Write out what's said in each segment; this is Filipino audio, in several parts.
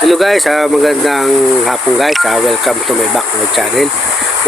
Hello guys, ah, magandang hapon guys. Ah, welcome to my back my channel.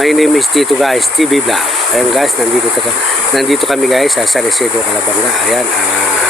My name is Tito guys, TV Vlog. Ayan guys, nandito, nandito kami guys sa San Isidro, Calabanga. Ayan, ah,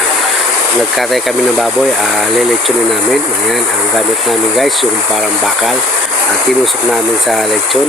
nagkatay kami ng baboy, ah, lelechonin namin. Ayan, ang gamit namin guys, yung parang bakal. Ah, tinusok namin sa lechon.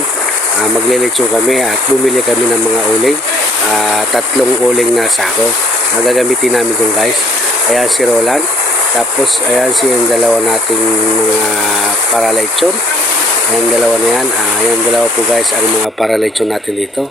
Ah, maglelechon kami at bumili kami ng mga uling. Ah, tatlong uling na sako. Ang gagamitin namin dun guys. Ayan si Roland. Tapos, ayan si yung dalawa nating mga paralechon. Ayan dalawa na yan. Ah, ayan dalawa po guys ang mga paralechon natin dito.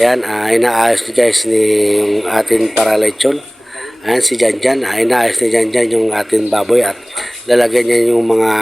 Ayan, ah, inaayos ni guys ni yung ating paralechon. Ayan si Janjan. Ah, inaayos ni Janjan yung ating baboy at lalagyan niya yung mga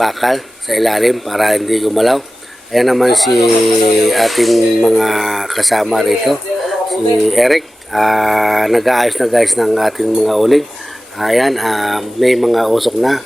bakal sa ilalim para hindi gumalaw. Ayan naman si ating mga kasama rito. Si Eric. Ah, nag-aayos na guys ng ating mga uling. Ayan, ah, may mga usok na.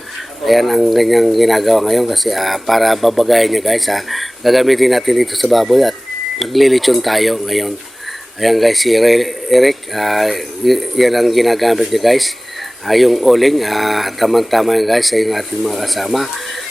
Ayan ang ganyang ginagawa ngayon kasi ah, para babagayan niya guys. Ah, gagamitin natin dito sa baboy at maglilitsyon tayo ngayon. Ayan guys, si Eric, ah, y- yan ang ginagamit niya guys. Ah, yung uling, ah, tamang-tama yan guys sa yung ating mga kasama.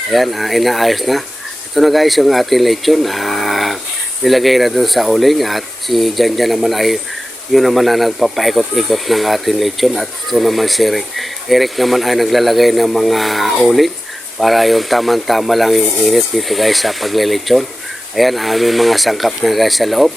Ayan, ah, inaayos na. Ito na guys yung ating lechon. Ah, nilagay na dun sa uling at si Janjan naman ay yun naman na nagpapaikot-ikot ng ating lechon at ito naman si Eric. Eric naman ay naglalagay ng mga uling para yung tamang-tama lang yung init dito guys sa paglilechon. Ayan, ah, may mga sangkap na guys sa loob.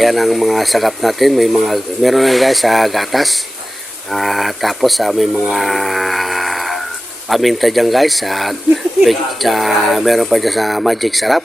Ayan ang mga sangkap natin. May mga, meron na guys sa gatas. Ah, tapos ah, may mga paminta dyan guys. At uh, meron pa dyan sa magic sarap.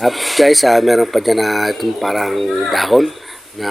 At guys, ah, meron pa dyan na itong parang dahon na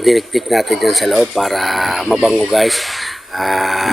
diniktik natin dyan sa loob para mabango guys. Ah,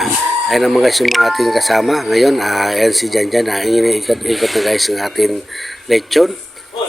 ayun naman guys yung mga ating kasama. Ngayon, ah, ayan si Jan Jan. Ah, iniikot-ikot na guys yung ating lechon.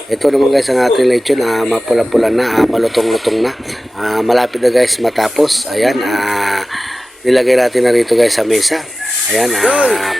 Ito naman guys ang ating lechon. Ah, mapula-pula na, ah, malutong-lutong na. Ah, malapit na guys matapos. Ayan, ah, nilagay natin na rito guys sa mesa. Ayan, ah,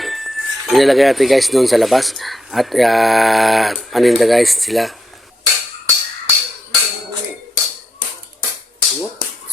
Nilalagay natin guys doon sa labas at uh, paninda guys sila.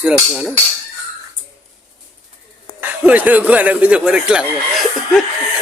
Surabaya. Macam aku anak aku jumpa reklam.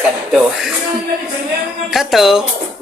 Kato. Kato.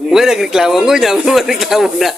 Gue nak reklam, gue jumpa reklam nak.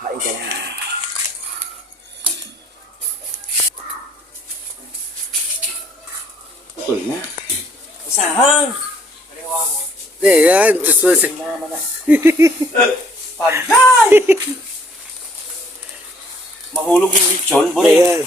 Hai, jangan. Putol na. Usahan! Hindi, yan. Tapos, Pagay! Mahulog yung lechon, bore. Ayan.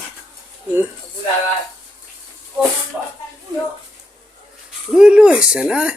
Uy, sana.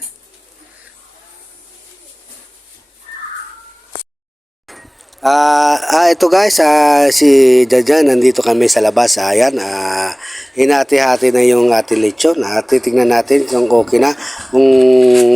Ah, ah, ito guys, ah, si Jajan, nandito kami sa labas. Ayan, ah, hinati-hati na yung ating lechon. Ah, titingnan natin kung okay na. Kung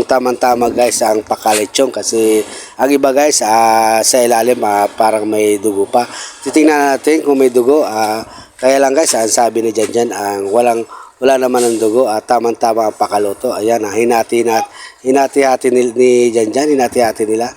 tamang-tama guys ang pakalechon. Kasi ang iba guys, ah, sa ilalim ah, parang may dugo pa. Titingnan natin kung may dugo. Ah, kaya lang guys, ang sabi ni Janjan, ang walang wala naman ng dugo at tamang-tama ang pakaluto. Ayan, ah, hinati na hinati-hati ni, ni Janjan, hinati-hati nila.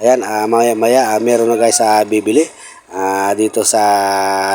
Ayan, ah, maya-maya ah, meron na guys sa bibili. Ah, dito sa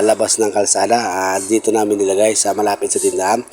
labas ng kalsada, ah, dito namin nilagay sa malapit sa tindahan.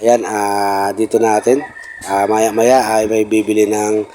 Ayan, ah, dito natin. Ah, maya-maya ay may bibili ng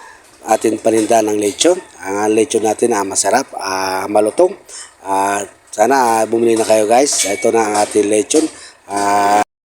atin paninda ng lechon. Ang lechon natin ah, masarap, ah, malutong. Ah, sana ah, bumili na kayo guys. Ito na ang ating lechon. Ah,